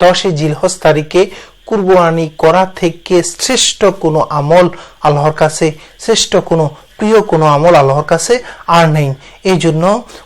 দশই জিলহস্তারিকে তারিখে কুরবানি করা থেকে শ্রেষ্ঠ কোনো আমল আল্লাহর কাছে শ্রেষ্ঠ কোনো প্রিয় কোনো আমল আল্লাহর কাছে আর নেই। এই জন্য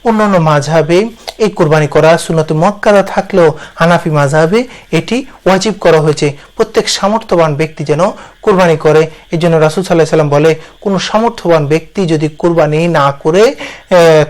অন্যান্য মাঝাবে এই কোরবানি করা সুনত মক্কাদা থাকলেও হানাফি মাঝাবে এটি ওয়াজিব করা হয়েছে। প্রত্যেক সামর্থ্যবান ব্যক্তি যেন কোরবানি করে। এই জন্য রাসুল সাল্লাহ সাল্লাম বলে, কোনো সামর্থ্যবান ব্যক্তি যদি কোরবানি না করে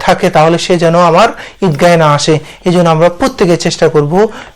থাকে তাহলে সে যেন আমার ঈদগাহে না আসে। এই জন্য আমরা প্রত্যেকে চেষ্টা করব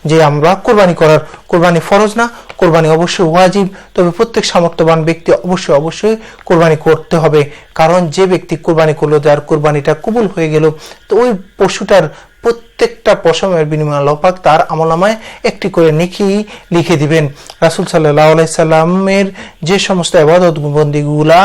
যে আমরা কোরবানি করার কোরবানি ফরজ না, কোরবানি অবশ্যই ওয়াজিব, তবে প্রত্যেক সামর্থ্যবান ব্যক্তি অবশ্যই অবশ্যই কোরবানি করতে হবে। কারণ যে ব্যক্তি কোরবানি করল যার কোরবানিটা কবুল হয়ে গেল। তো ওই পশুটার প্রত্যেকটা পশমের বিনিময়ে পাক তার আমলামায় একটি করে নেকি লিখে দিবেন। রাসুল সাল্লাহ আলাইসাল্লামের যে সমস্ত আবাদত বন্দিগুলা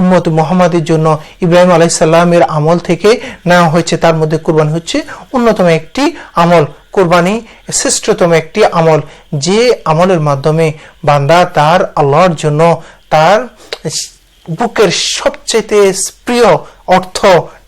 উম্মত মোহাম্মদের জন্য ইব্রাহিম আলাইসাল্লামের আমল থেকে নেওয়া হয়েছে, তার মধ্যে কোরবানি হচ্ছে অন্যতম একটি আমল। কোরবানি শ্রেষ্ঠতম একটি আমল। যে আমলের মাধ্যমে বান্দা তার আল্লাহর জন্য তার বুকের সবচেয়ে প্রিয় অর্থ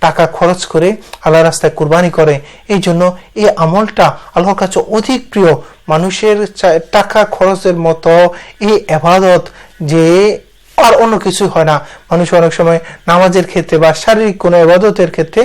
টাকা খরচ করে আল্লাহ রাস্তায় কোরবানি করে, এই জন্য এই আমলটা আল্লাহর কাছে অধিক প্রিয়। মানুষের টাকা খরচের মতো এই আবাদত যে আর অন্য কিছু হয় না। মানুষ অনেক সময় নামাজের ক্ষেত্রে বা শারীরিক কোনো এবাদতের ক্ষেত্রে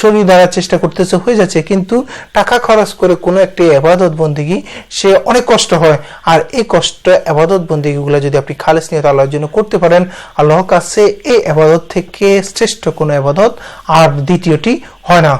শরীর দ্বারা চেষ্টা করতেছে, হয়ে যাচ্ছে। কিন্তু টাকা খরচ করে কোনো একটি এবাদত বন্দিগি, সে অনেক কষ্ট হয়। আর এই কষ্ট এবাদত বন্দিগিগুলো যদি আপনি খালেস নিয়ে আল্লাহর জন্য করতে পারেন আল্লাহ কাছে এই এবাদত থেকে শ্রেষ্ঠ কোনো এবাদত আর দ্বিতীয়টি হয় না।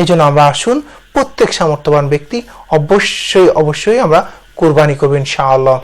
এই জন্য আমরা আসুন, প্রত্যেক সামর্থ্যবান ব্যক্তি অবশ্যই অবশ্যই আমরা কোরবানি করবেন ইনশাআল্লাহ।